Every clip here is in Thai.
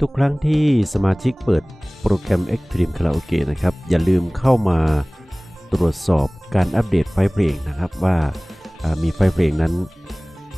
ทุกครั้งที่สมาชิกเปิดโปรแกรม Extreme Karaoke นะครับ อย่าลืมเข้ามาตรวจสอบการอัปเดตไฟล์เพลงนะครับว่ามีไฟล์เพลงนั้น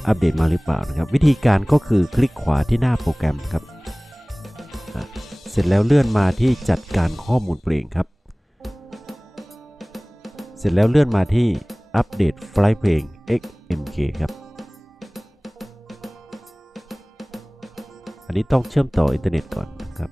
อัปเดตมาหรือเปล่านะครับ วิธีการก็คือคลิกขวาที่หน้าโปรแกรมครับ เสร็จแล้วเลื่อนมาที่จัดการข้อมูลเพลงครับ เสร็จแล้วเลื่อนมาที่อัปเดตไฟล์เพลง XMK ครับ อันนี้ต้องเชื่อมต่ออินเทอร์เน็ตก่อนนะครับ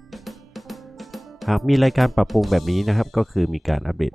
หากมีรายการปรับปรุงแบบนี้นะครับ ก็คือมีการอัปเดต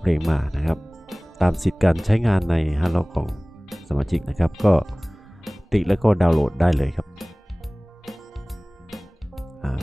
เพลงมานะครับ ตามสิทธิ์การใช้งานในฮาร์ดล็อกของสมาชิกนะครับ ก็ติแล้วก็ดาวน์โหลดได้เลยครับ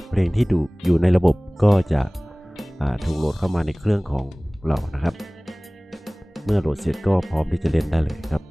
เพลงที่ดูอยู่ในระบบก็จะถูกโหลดเข้ามาในเครื่องของเรานะครับ เมื่อโหลดเสร็จก็พร้อมที่จะเล่นได้เลยครับ